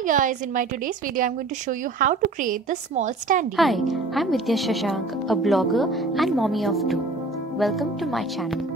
Hi guys, in my today's video I'm going to show you how to create the small standee. Hi, I'm Vidya Shashank, a blogger and mommy of two. Welcome to my channel.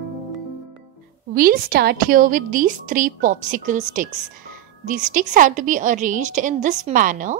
We'll start here with these three popsicle sticks. These sticks have to be arranged in this manner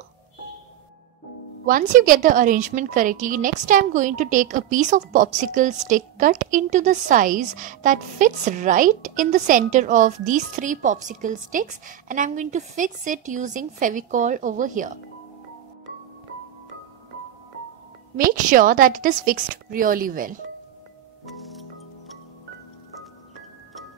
once you get the arrangement correctly, next I'm going to take a piece of popsicle stick cut into the size that fits right in the center of these three popsicle sticks and I'm going to fix it using Fevicol over here. Make sure that it is fixed really well.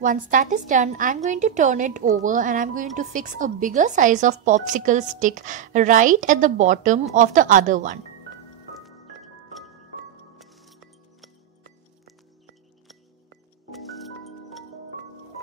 Once that is done, I'm going to turn it over and I'm going to fix a bigger size of popsicle stick right at the bottom of the other one.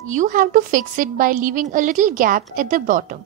You have to fix it by leaving a little gap at the bottom.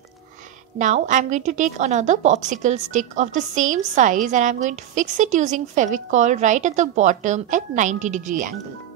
Now I'm going to take another popsicle stick of the same size and I'm going to fix it using Fevicol right at the bottom at 90 degree angle.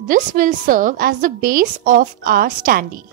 This will serve as the base of our standee.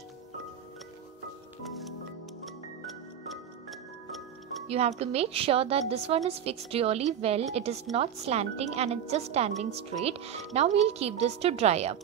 You have to make sure that this one is fixed really well. It is not slanting and it's just standing straight. Now we'll keep this to dry up.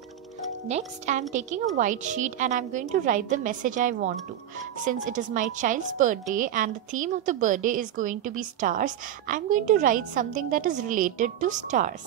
Next, I am taking a white sheet and I'm going to write the message I want to. Since it is my child's birthday and the theme of the birthday is going to be stars, I'm going to write something that is related to stars.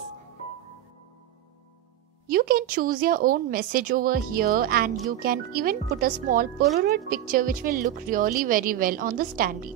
You can choose your own message over here and you can even put a small Polaroid picture which will look really very well on the standee.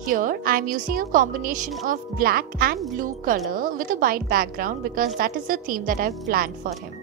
Here I am using a combination of black and blue color with a white background because that is the theme that I've planned for him.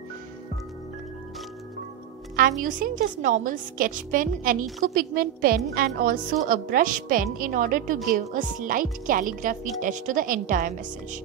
I'm using just normal sketch pen, an eco pigment pen and also a brush pen in order to give a slight calligraphy touch to the entire message.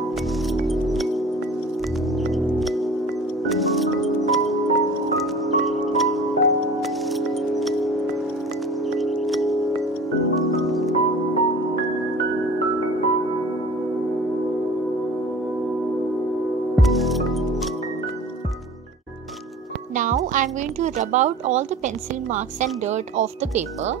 Now I am going to rub out all the pencil marks and dirt off the paper.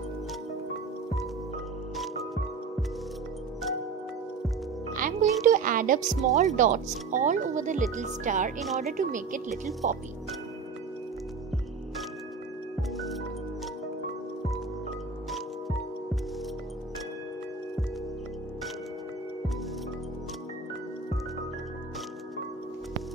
I am going to add up small dots all over the little star in order to make it little poppy.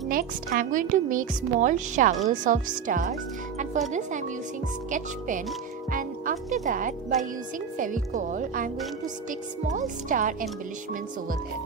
Next, I'm going to make small showers of stars and for this I'm using sketch pen and after that by using Fevicol I'm going to stick small star embellishments over there.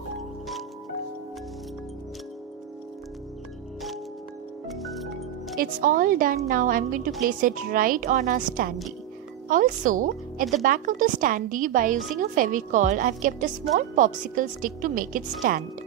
It's all done now I'm going to place it right on our standee. Also, at the back of the standee by using a Fevicol I've kept a small popsicle stick to make it stand.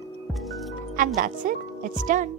And that's it, it's done.